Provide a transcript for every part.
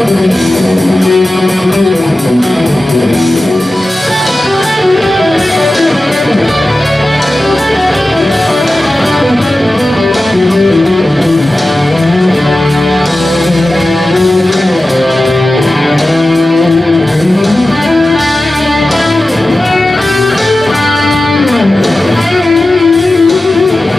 Müzik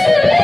Yeah.